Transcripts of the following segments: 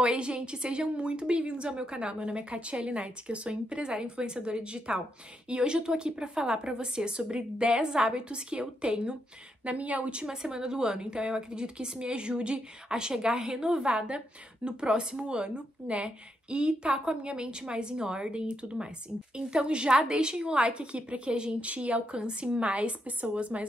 Oi, gente, sejam muito bem-vindos ao meu canal. Meu nome é Katiele Knight, que eu sou empresária e influenciadora digital. E hoje eu tô aqui para falar para você sobre 10 hábitos que eu tenho na minha última semana do ano. Então eu acredito que isso me ajude a chegar renovada no próximo ano, né? E tá com a minha mente mais em ordem e tudo mais. Então já deixem o like aqui para que a gente alcance mais pessoas, mais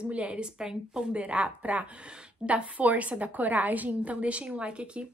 mulheres para empoderar, para dar força, dar coragem. Então deixem o like aqui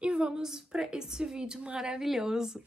e vamos para esse vídeo maravilhoso.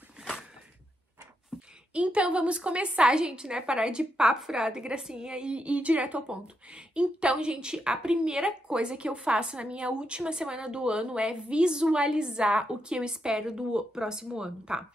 Então vamos começar, gente, né? Parar de papo furado e gracinha e, ir direto ao ponto. Então, gente, a primeira coisa que eu faço na minha última semana do ano é visualizar o que eu espero do próximo ano, tá?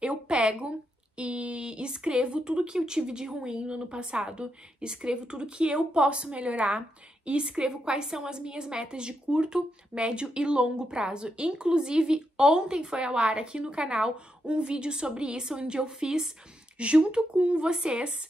Eu pego e escrevo tudo que eu tive de ruim no ano passado, escrevo tudo que eu posso melhorar e escrevo quais são as minhas metas de curto, médio e longo prazo. Inclusive, ontem foi ao ar aqui no canal um vídeo sobre isso, onde eu fiz junto com vocês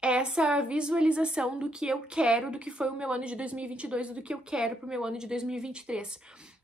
essa visualização do que eu quero, do que foi o meu ano de 2022 e do que eu quero pro meu ano de 2023.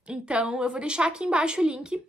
Então, eu vou deixar aqui embaixo o link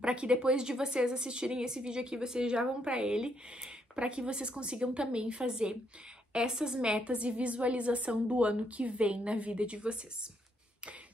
para que depois de vocês assistirem esse vídeo aqui, vocês já vão para ele, para que vocês consigam também fazer essas metas e visualização do ano que vem na vida de vocês.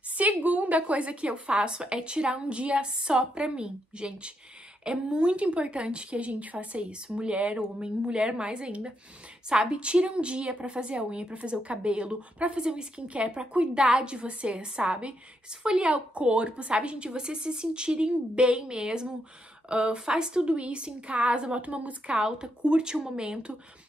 Segunda coisa que eu faço é tirar um dia só para mim, gente. É muito importante que a gente faça isso, mulher, homem, mulher mais ainda, sabe? Tira um dia para fazer a unha, para fazer o cabelo, para fazer um skincare, para cuidar de você, sabe? Esfoliar o corpo, sabe, gente? Vocês se sentirem bem mesmo. Uh, faz tudo isso em casa, bota uma música alta, curte o momento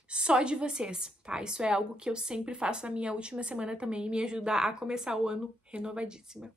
só de vocês, tá? Isso é algo que eu sempre faço na minha última semana também e me ajuda a começar o ano renovadíssima.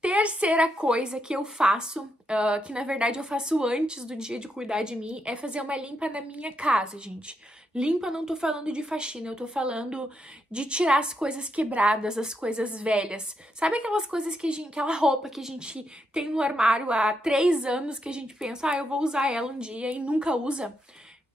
Terceira coisa que eu faço, uh, que na verdade eu faço antes do dia de cuidar de mim, é fazer uma limpa na minha casa, gente. Limpa não tô falando de faxina, eu tô falando de tirar as coisas quebradas, as coisas velhas. Sabe aquelas coisas que a gente, aquela roupa que a gente tem no armário há três anos que a gente pensa, ah, eu vou usar ela um dia e nunca usa?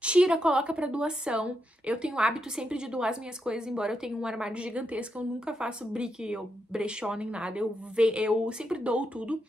Tira, coloca para doação. Eu tenho o hábito sempre de doar as minhas coisas, embora eu tenha um armário gigantesco, eu nunca faço brick ou brechó nem nada, eu, ve eu sempre dou tudo.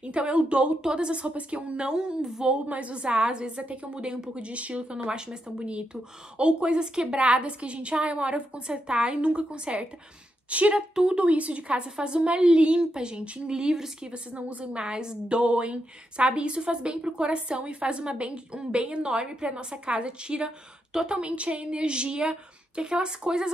Então eu dou todas as roupas que eu não vou mais usar, às vezes até que eu mudei um pouco de estilo, que eu não acho mais tão bonito, ou coisas quebradas que a gente, ah, uma hora eu vou consertar e nunca conserta. Tira tudo isso de casa, faz uma limpa, gente, em livros que vocês não usam mais, doem, sabe? Isso faz bem pro coração e faz uma bem, um bem enorme pra nossa casa, tira totalmente a energia que aquelas coisas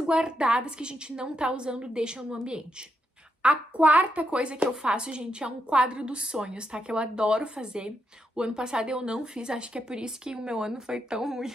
guardadas que a gente não tá usando deixam no ambiente. A quarta coisa que eu faço, gente, é um quadro dos sonhos, tá? Que eu adoro fazer. O ano passado eu não fiz, acho que é por isso que o meu ano foi tão ruim.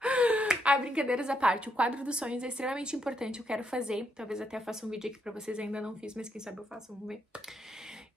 Ah, brincadeiras à parte, o quadro dos sonhos é extremamente importante, eu quero fazer. Talvez até faça um vídeo aqui pra vocês, ainda não fiz, mas quem sabe eu faço, vamos ver.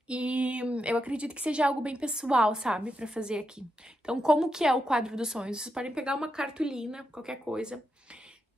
E eu acredito que seja algo bem pessoal, sabe, para fazer aqui. Então, como que é o quadro dos sonhos? Vocês podem pegar uma cartolina, qualquer coisa,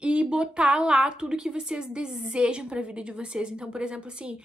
e botar lá tudo que vocês desejam para a vida de vocês. Então, por exemplo, assim,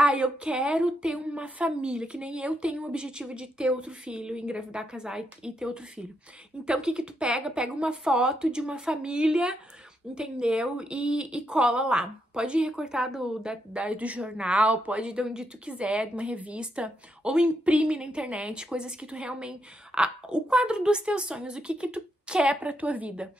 ah, eu quero ter uma família, que nem eu tenho o objetivo de ter outro filho, engravidar, casar e, e ter outro filho. Então, o que que tu pega? Pega uma foto de uma família, entendeu? E, e cola lá. Pode recortar do, da, da, do jornal, pode de onde tu quiser, de uma revista, ou imprime na internet, coisas que tu realmente... Ah, o quadro dos teus sonhos, o que que tu quer pra tua vida.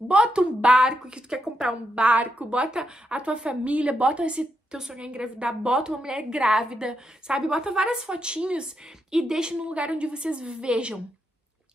Bota um barco, que tu quer comprar um barco, bota a tua família, bota esse teu sonho engravidar, bota uma mulher grávida, sabe? Bota várias fotinhos e deixa no lugar onde vocês vejam.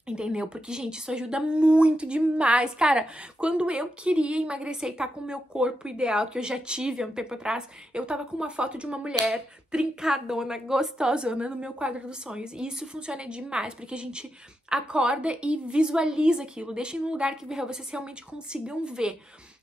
Entendeu? Porque, gente, isso ajuda muito demais. Cara, quando eu queria emagrecer e tá com o meu corpo ideal, que eu já tive há um tempo atrás, eu tava com uma foto de uma mulher trincadona, gostosona no meu quadro dos sonhos. E isso funciona demais, porque a gente acorda e visualiza aquilo, deixa em um lugar que vocês realmente consigam ver.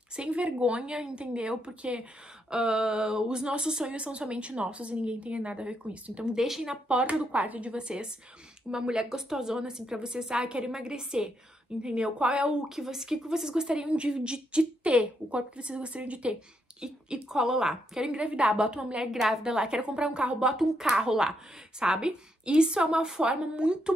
Sem vergonha, entendeu? Porque uh, os nossos sonhos são somente nossos e ninguém tem nada a ver com isso. Então, deixem na porta do quarto de vocês uma mulher gostosona, assim, pra vocês, ah, quero emagrecer, entendeu? Qual é o que, você, que, que vocês gostariam de, de, de ter, o corpo que vocês gostariam de ter. E, e, cola lá. Quero engravidar, bota uma mulher grávida lá. Quero comprar um carro, bota um carro lá, sabe? Isso é uma forma muito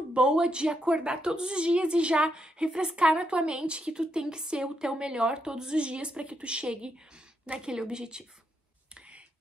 boa de acordar todos os dias e já refrescar na tua mente que tu tem que ser o teu melhor todos os dias para que tu chegue naquele objetivo.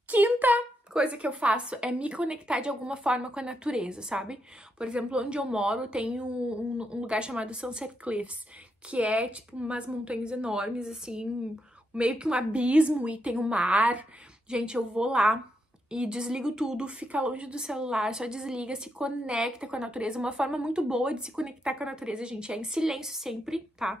Quinta coisa que eu faço é me conectar de alguma forma com a natureza, sabe? Por exemplo, onde eu moro tem um, um lugar chamado Sunset Cliffs, que é tipo umas montanhas enormes, assim, meio que um abismo e tem o um mar. Gente, eu vou lá e desligo tudo, fica longe do celular, só desliga, se conecta com a natureza. Uma forma muito boa de se conectar com a natureza, gente, é em silêncio sempre, tá?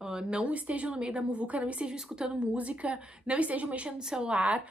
Uh, não estejam no meio da muvuca, não estejam escutando música, não estejam mexendo no celular.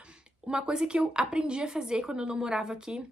Uma coisa que eu aprendi a fazer quando eu não morava aqui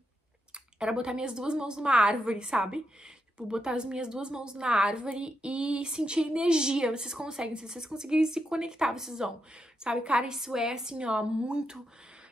era botar minhas duas mãos numa árvore, sabe? Tipo, botar as minhas duas mãos na árvore e sentir energia. Vocês conseguem, se vocês conseguirem se conectar, vocês vão, sabe? Cara, isso é assim, ó, muito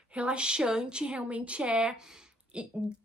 relaxante, realmente é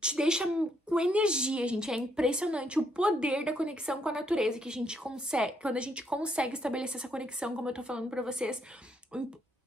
te deixa com energia, gente. É impressionante o poder da conexão com a natureza que a gente consegue, quando a gente consegue estabelecer essa conexão, como eu tô falando para vocês,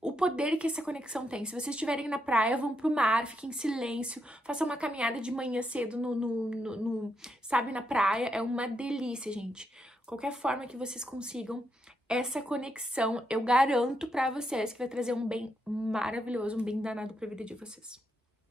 o poder que essa conexão tem. Se vocês estiverem na praia, vão pro mar, fiquem em silêncio, façam uma caminhada de manhã cedo no, no, no, no sabe, na praia. É uma delícia, gente. Qualquer forma que vocês consigam essa conexão, eu garanto para vocês que vai trazer um bem maravilhoso, um bem danado para a vida de vocês.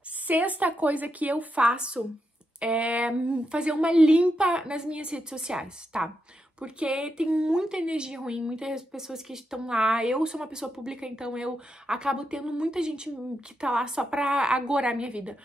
Sexta coisa que eu faço é fazer uma limpa nas minhas redes sociais, tá? Porque tem muita energia ruim, muitas pessoas que estão lá. Eu sou uma pessoa pública, então eu acabo tendo muita gente que tá lá só pra agorar minha vida.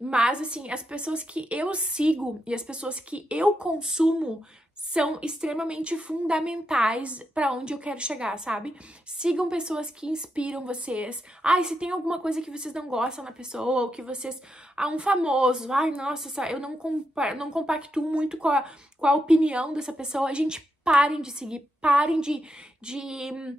Mas, assim, as pessoas que eu sigo e as pessoas que eu consumo são extremamente fundamentais para onde eu quero chegar, sabe? Sigam pessoas que inspiram vocês. Ai, se tem alguma coisa que vocês não gostam na pessoa, ou que vocês. Ah, um famoso. Ai, nossa, eu não, compa não compactuo muito com a, com a opinião dessa pessoa. A gente parem de seguir, parem de, de hum,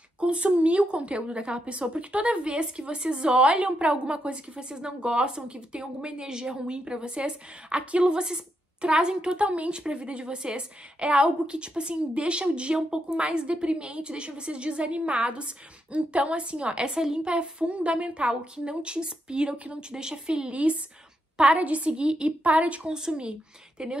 consumir o conteúdo daquela pessoa, porque toda vez que vocês olham para alguma coisa que vocês não gostam, que tem alguma energia ruim para vocês, aquilo vocês trazem totalmente para a vida de vocês. É algo que, tipo assim, deixa o dia um pouco mais deprimente, deixa vocês desanimados. Então, assim, ó, essa limpa é fundamental. O que não te inspira, o que não te deixa feliz, para de seguir e para de consumir. Entendeu?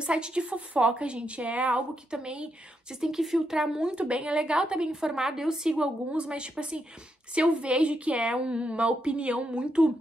Site de fofoca, gente, é algo que também vocês têm que filtrar muito bem. É legal estar bem informado, eu sigo alguns, mas, tipo assim, se eu vejo que é uma opinião muito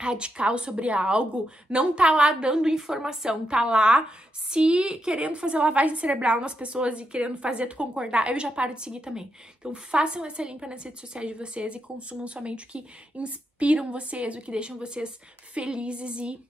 radical sobre algo, não tá lá dando informação, tá lá se querendo fazer lavagem cerebral nas pessoas e querendo fazer tu concordar, eu já paro de seguir também. Então façam essa limpa nas redes sociais de vocês e consumam somente o que inspiram vocês, o que deixam vocês felizes e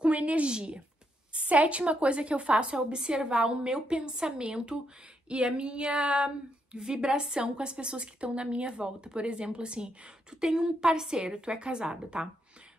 com energia. Sétima coisa que eu faço é observar o meu pensamento e a minha vibração com as pessoas que estão na minha volta. Por exemplo, assim, tu tem um parceiro, tu é casado, tá?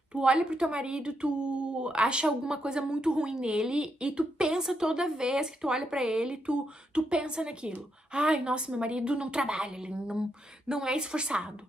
Tu olha pro teu marido, tu acha alguma coisa muito ruim nele e tu pensa toda vez que tu olha para ele, tu, tu pensa naquilo. Ai, nossa, meu marido não trabalha, ele não, não é esforçado.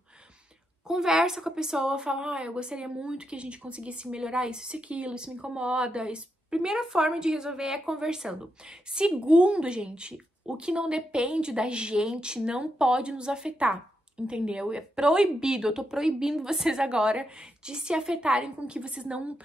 Conversa com a pessoa, fala, ah, eu gostaria muito que a gente conseguisse melhorar isso, isso, aquilo, isso me incomoda. Isso. Primeira forma de resolver é conversando. Segundo, gente, o que não depende da gente não pode nos afetar entendeu? É proibido, eu tô proibindo vocês agora de se afetarem com que vocês não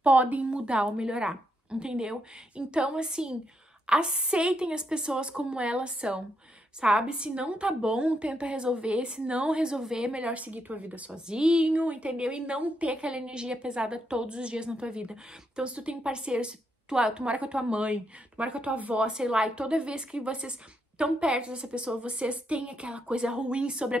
podem mudar ou melhorar, entendeu? Então, assim, aceitem as pessoas como elas são, sabe? Se não tá bom, tenta resolver, se não resolver, melhor seguir tua vida sozinho, entendeu? E não ter aquela energia pesada todos os dias na tua vida. Então, se tu tem parceiro, se tu, tu mora com a tua mãe, tu mora com a tua avó, sei lá, e toda vez que vocês tão perto dessa pessoa, vocês têm aquela coisa ruim sobre a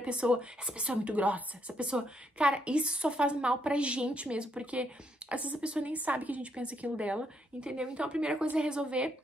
pessoa. Essa pessoa é muito grossa, essa pessoa. Cara, isso só faz mal pra gente mesmo, porque às vezes a pessoa nem sabe que a gente pensa aquilo dela, entendeu? Então a primeira coisa é resolver,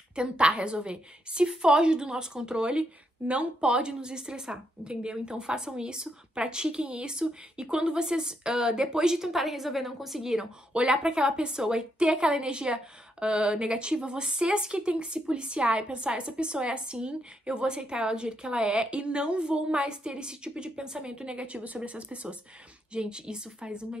tentar resolver. Se foge do nosso controle, não pode nos estressar, entendeu? Então façam isso, pratiquem isso e quando vocês, uh, depois de tentarem resolver, não conseguiram, olhar para aquela pessoa e ter aquela energia uh, negativa, vocês que têm que se policiar e pensar: essa pessoa é assim, eu vou aceitar ela do jeito que ela é e não vou mais ter esse tipo de pensamento negativo sobre essas pessoas. Gente, isso faz uma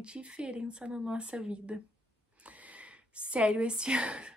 diferença na nossa vida. Sério, esse ano.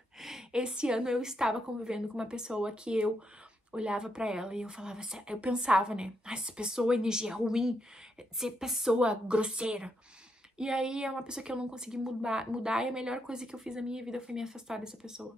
Esse ano eu estava convivendo com uma pessoa que eu olhava para ela e eu falava assim, eu pensava, né? Ah, essa pessoa energia ruim, essa pessoa grosseira. E aí é uma pessoa que eu não consegui mudar, mudar e a melhor coisa que eu fiz na minha vida foi me afastar dessa pessoa.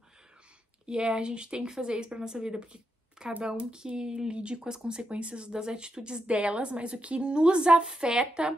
E é, a gente tem que fazer isso pra nossa vida, porque cada um que lide com as consequências das atitudes delas, mas o que nos afeta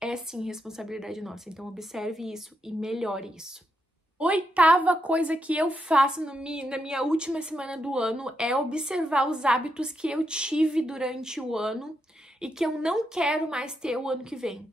é sim responsabilidade nossa. Então, observe isso e melhore isso. Oitava coisa que eu faço mi, na minha última semana do ano é observar os hábitos que eu tive durante o ano e que eu não quero mais ter o ano que vem.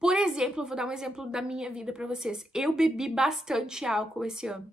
Por exemplo, vou dar um exemplo da minha vida para vocês. Eu bebi bastante álcool esse ano.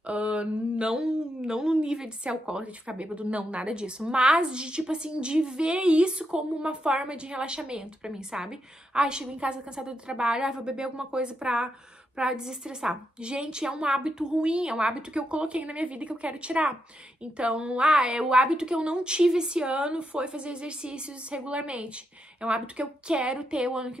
Uh, não, não no nível de ser alcoólatra, de ficar bêbado, não, nada disso. Mas de, tipo assim, de ver isso como uma forma de relaxamento para mim, sabe? Ai, chego em casa cansada do trabalho, ai, vou beber alguma coisa pra para desestressar. Gente, é um hábito ruim, é um hábito que eu coloquei na minha vida que eu quero tirar. Então, ah, é o hábito que eu não tive esse ano foi fazer exercícios regularmente. É um hábito que eu quero ter o ano que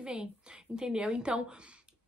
vem, entendeu? Então,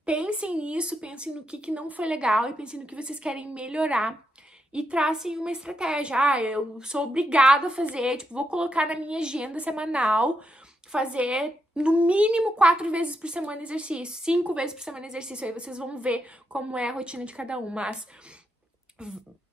pensem nisso, pensem no que, que não foi legal e pensem no que vocês querem melhorar e tracem uma estratégia. Ah, eu sou obrigada a fazer, tipo, vou colocar na minha agenda semanal fazer no mínimo quatro vezes por semana exercício, cinco vezes por semana exercício. Aí vocês vão ver como é a rotina de cada um. Mas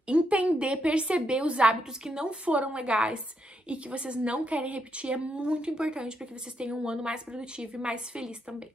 entender, perceber os hábitos que não foram legais e que vocês não querem repetir é muito importante para que vocês tenham um ano mais produtivo e mais feliz também.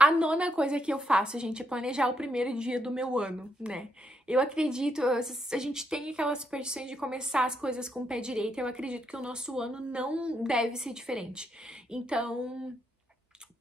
A nona coisa que eu faço, gente, é planejar o primeiro dia do meu ano, né? Eu acredito, a gente tem aquela superstição de começar as coisas com o pé direito, eu acredito que o nosso ano não deve ser diferente. Então,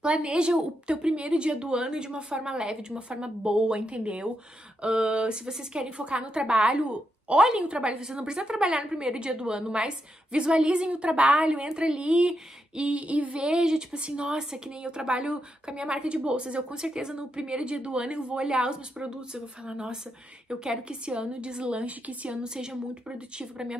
planeja o teu primeiro dia do ano de uma forma leve, de uma forma boa, entendeu? Uh, se vocês querem focar no trabalho, olhem o trabalho, vocês. Não precisam trabalhar no primeiro dia do ano, mas visualizem o trabalho, entra ali e, e, veja, tipo assim, nossa, que nem eu trabalho com a minha marca de bolsas, eu com certeza no primeiro dia do ano eu vou olhar os meus produtos, eu vou falar, nossa, eu quero que esse ano deslanche, que esse ano seja muito produtivo para minha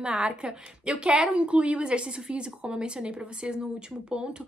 marca, eu quero incluir o exercício físico, como eu mencionei para vocês no último ponto,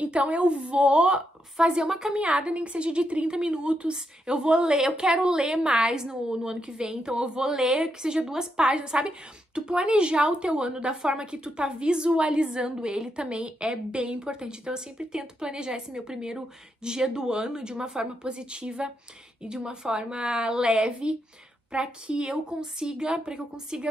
então eu vou fazer uma caminhada, nem que seja de 30 minutos. Eu vou ler, eu quero ler mais no, no ano que vem, então eu vou ler que seja duas páginas, sabe? Tu planejar o teu ano da forma que tu tá visualizando ele também é bem importante. Então eu sempre tento planejar esse meu primeiro dia do ano de uma forma positiva e de uma forma leve, para que eu consiga, para que eu consiga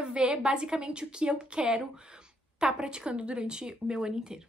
ver basicamente o que eu quero tá praticando durante o meu ano inteiro.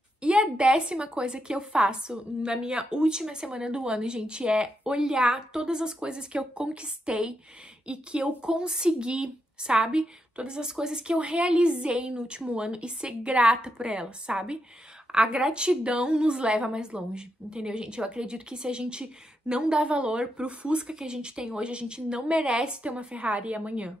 E a décima coisa que eu faço na minha última semana do ano, gente, é olhar todas as coisas que eu conquistei e que eu consegui, sabe? Todas as coisas que eu realizei no último ano e ser grata por elas, sabe? A gratidão nos leva mais longe, entendeu, gente? Eu acredito que se a gente não dá valor pro Fusca que a gente tem hoje, a gente não merece ter uma Ferrari amanhã.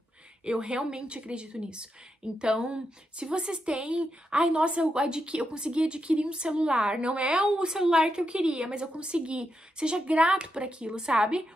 Eu realmente acredito nisso. Então, se vocês têm, ai, nossa, eu, adqui, eu consegui adquirir um celular, não é o celular que eu queria, mas eu consegui. Seja grato por aquilo, sabe?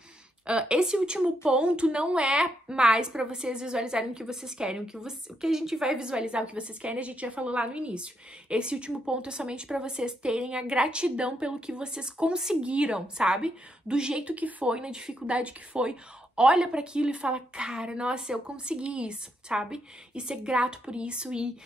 Uh, esse último ponto não é mais para vocês visualizarem o que vocês querem. O que, você, o que a gente vai visualizar, o que vocês querem, a gente já falou lá no início. Esse último ponto é somente para vocês terem a gratidão pelo que vocês conseguiram, sabe? Do jeito que foi, na dificuldade que foi, olha para aquilo e fala: "Cara, nossa, eu consegui isso", sabe? E ser grato por isso e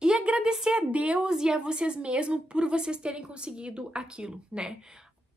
e agradecer a Deus e a vocês mesmos por vocês terem conseguido aquilo, né?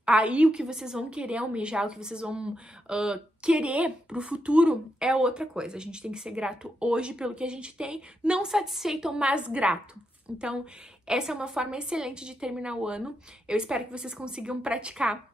Aí o que vocês vão querer almejar, o que vocês vão uh, querer pro futuro é outra coisa. A gente tem que ser grato hoje pelo que a gente tem, não satisfeito, mas grato. Então, essa é uma forma excelente de terminar o ano. Eu espero que vocês consigam praticar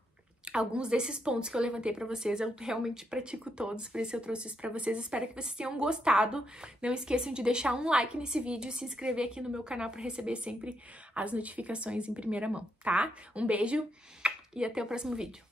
alguns desses pontos que eu levantei para vocês, eu realmente pratico todos, por isso eu trouxe isso para vocês. Espero que vocês tenham gostado. Não esqueçam de deixar um like nesse vídeo e se inscrever aqui no meu canal para receber sempre as notificações em primeira mão, tá? Um beijo e até o próximo vídeo.